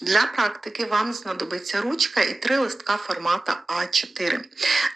Для практики вам знадобиться ручка і три листка формата А4.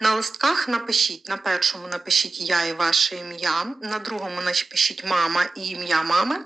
На листках напишіть, на першому напишіть я і ваше ім'я, на другому напишіть мама і ім'я мами,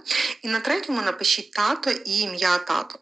і на третьому напишіть тато і ім'я тато.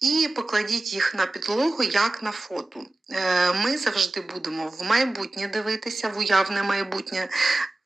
І покладіть їх на підлогу, як на фото. Е, Ми завжди будемо в майбутнє дивитися, в уявне майбутнє.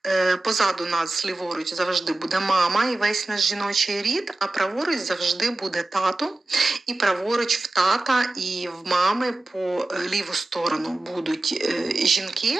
Е, Позаду нас ліворуч завжди буде мама і весь наш жіночий рід, а праворуч завжди буде тато. І праворуч в тата і в мами по ліву сторону будуть е, жінки,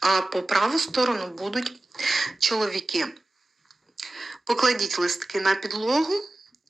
а по праву сторону будуть чоловіки. Покладіть листки на підлогу,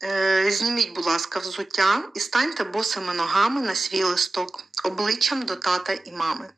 е, зніміть, будь ласка, взуття і станьте босими ногами на свій листок, обличчям до тата і мами.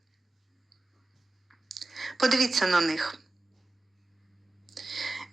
Подивіться на них.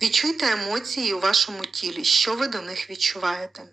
Відчуйте емоції у вашому тілі, що ви до них відчуваєте.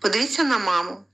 Подивіться на маму,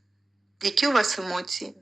які у вас емоції.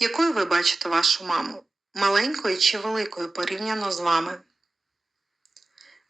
Якою ви бачите вашу маму? Маленькою чи великою порівняно з вами?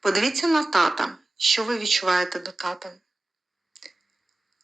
Подивіться на тата, що ви відчуваєте до тата.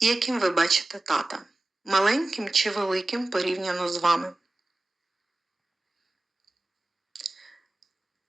І яким ви бачите тата? Маленьким чи великим порівняно з вами?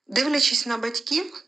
Дивлячись на батьків,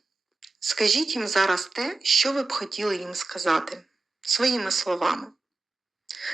скажіть їм зараз те, що ви б хотіли їм сказати своїми словами.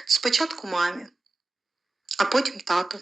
Спочатку мамі, а потім тату.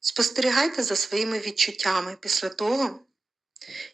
Спостерігайте за своїми відчуттями після того,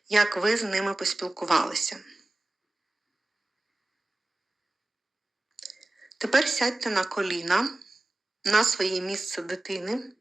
як ви з ними поспілкувалися. Тепер сядьте на коліна на своє місце дитини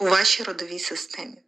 у вашій родовій системі.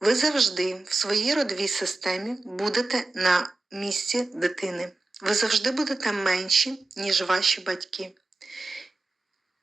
Ви завжди в своїй родовій системі будете на місці дитини. Ви завжди будете менші, ніж ваші батьки,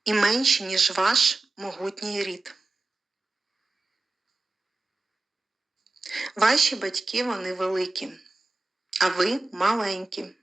і менші, ніж ваш могутній рід. Ваші батьки вони великі, а ви маленькі.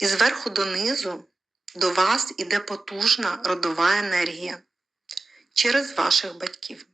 І зверху донизу до вас іде потужна родова енергія через ваших батьків.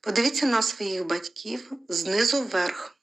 Подивіться на своїх батьків знизу вверх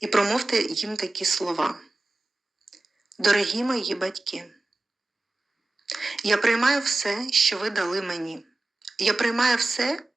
і промовте їм такі слова. Дорогі мої батьки, я приймаю все, що ви дали мені. Я приймаю все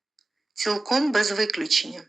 цілком без виключення.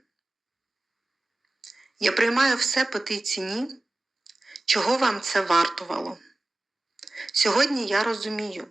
Я приймаю все по тій ціні, чого вам це вартувало. Сьогодні я розумію,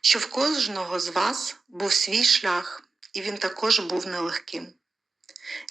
що в кожного з вас був свій шлях, і він також був нелегким.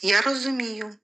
Я розумію,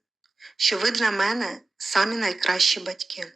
що ви для мене самі найкращі батьки.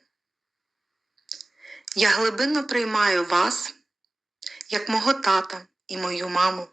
Я глибинно приймаю вас як мого тата і мою маму,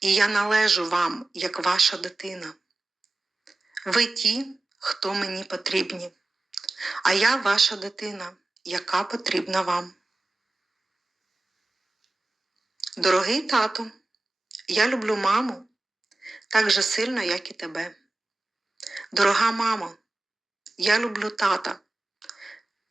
і я належу вам як ваша дитина. Ви ті, хто мені потрібні, а я ваша дитина, яка потрібна вам. Дорогий тато, я люблю маму так же сильно, як і тебе. Дорога мамо, я люблю тата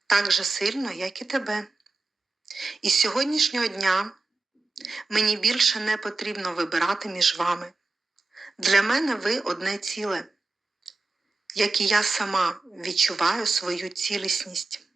так же сильно, як і тебе. І з сьогоднішнього дня мені більше не потрібно вибирати між вами. Для мене ви одне ціле як і я сама відчуваю свою цілісність.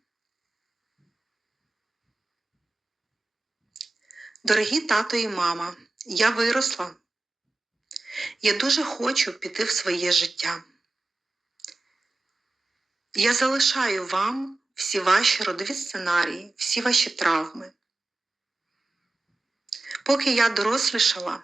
Дорогі тато і мама, я виросла. Я дуже хочу піти в своє життя. Я залишаю вам всі ваші родові сценарії, всі ваші травми. Поки я дорослішала,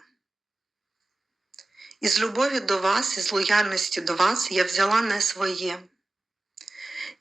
із любові до вас, із лояльності до вас я взяла не своє.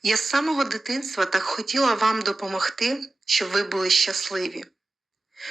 Я з самого дитинства так хотіла вам допомогти, щоб ви були щасливі,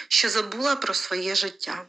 що забула про своє життя.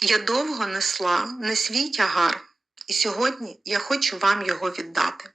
Я довго несла не свій тягар, і сьогодні я хочу вам його віддати.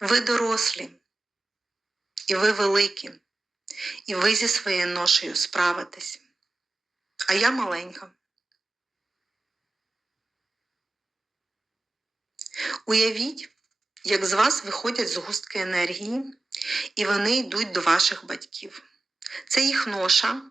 Ви дорослі, і ви великі, і ви зі своєю ношею справитесь. А я маленька. Уявіть, як з вас виходять згустки енергії, і вони йдуть до ваших батьків. Це їх ноша,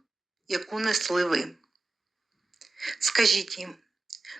яку несли ви. Скажіть їм,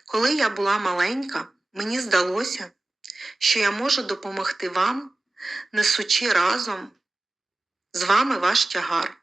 коли я була маленька, мені здалося, що я можу допомогти вам, несучи разом з вами ваш тягар.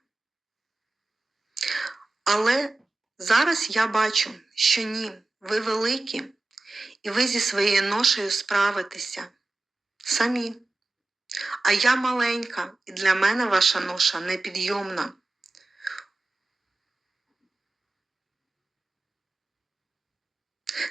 Але зараз я бачу, що ні, ви великі, і ви зі своєю ношею справитеся самі. А я маленька, і для мене ваша ноша непідйомна.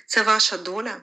Це ваша доля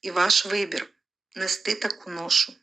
і ваш вибір нести таку ношу.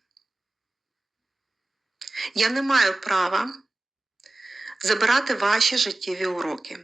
Я не маю права забирати ваші життєві уроки,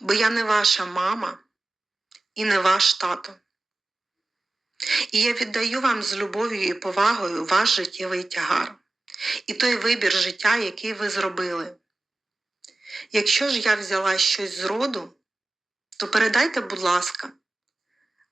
бо я не ваша мама і не ваш тато. І я віддаю вам з любов'ю і повагою ваш життєвий тягар і той вибір життя, який ви зробили. Якщо ж я взяла щось з роду, то передайте, будь ласка,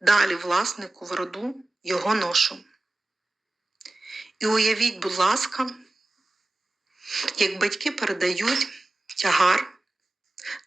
далі власнику в роду його ношу. І уявіть, будь ласка, як батьки передають тягар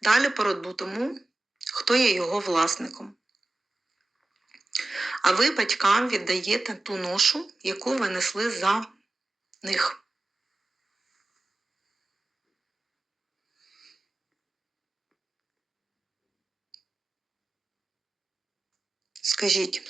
далі по роду тому, хто є його власником. А ви батькам віддаєте ту ношу, яку ви несли за них. Скажіть,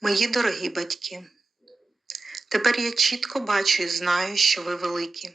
мої дорогі батьки, тепер я чітко бачу і знаю, що ви великі,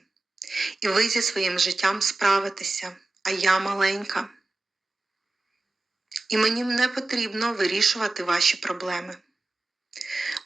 і ви зі своїм життям справитеся, а я маленька. І мені не потрібно вирішувати ваші проблеми.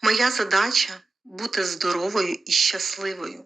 Моя задача бути здоровою і щасливою.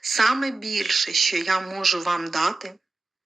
Саме більше, що я можу вам дати,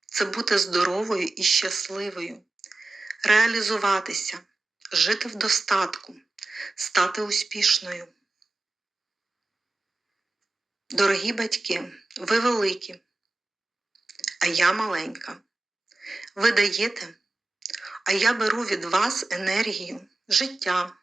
це бути здоровою і щасливою, реалізуватися, жити в достатку, стати успішною. Дорогі батьки, ви великі, а я маленька. Ви даєте, а я беру від вас енергію, життя.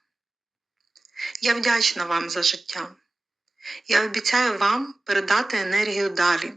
Я вдячна вам за життя. Я обіцяю вам передати енергію далі.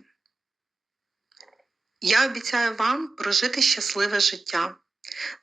Я обіцяю вам прожити щасливе життя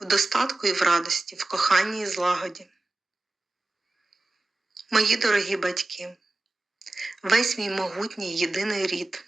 в достатку і в радості, в коханні і злагоді. Мої дорогі батьки, весь мій могутній єдиний рід.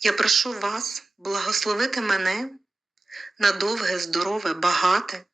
Я прошу вас благословити мене на довге, здорове, багате,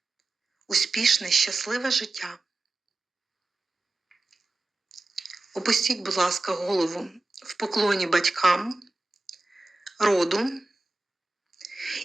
успішне, щасливе життя. Опустіть, будь ласка, голову в поклоні батькам, роду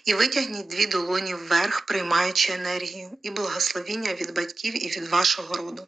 і витягніть дві долоні вверх, приймаючи енергію і благословіння від батьків і від вашого роду.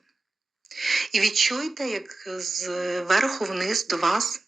І відчуйте, як зверху вниз до вас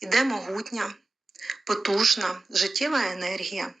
іде могутня, потужна, життєва енергія,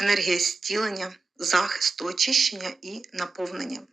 енергія зцілення, захисту, очищення і наповнення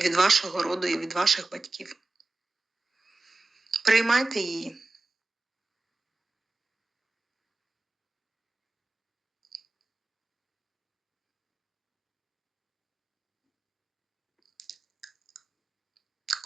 від вашого роду і від ваших батьків. Приймайте її.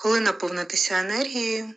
Коли наповнитеся енергією,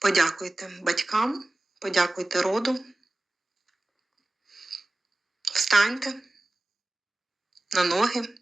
подякуйте батькам, подякуйте роду, встаньте на ноги,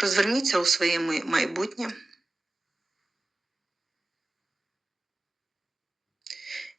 розверніться у своє майбутнє.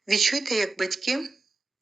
Відчуйте, як батьки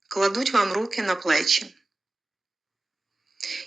кладуть вам руки на плечі,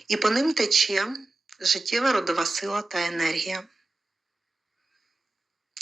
і по ним тече життєва родова сила та енергія.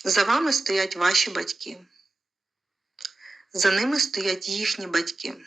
За вами стоять ваші батьки. За ними стоять їхні батьки.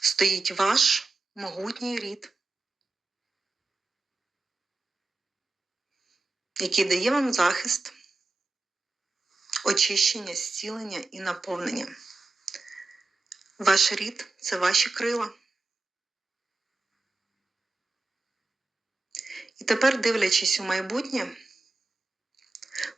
Стоїть ваш могутній рід, який дає вам захист, очищення, зцілення і наповнення. Ваш рід це ваші крила. І тепер, дивлячись у майбутнє,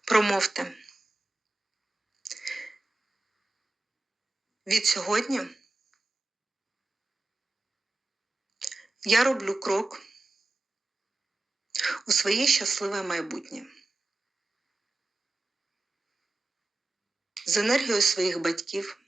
Промовте. Від сьогодні я роблю крок у своє щасливе майбутнє. З енергією своїх батьків,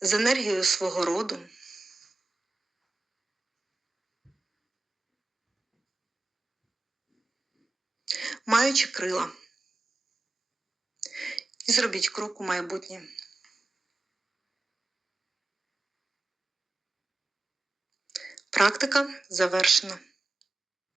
з енергією свого роду. Маючи крила. І зробіть крок у майбутнє. Практика завершена.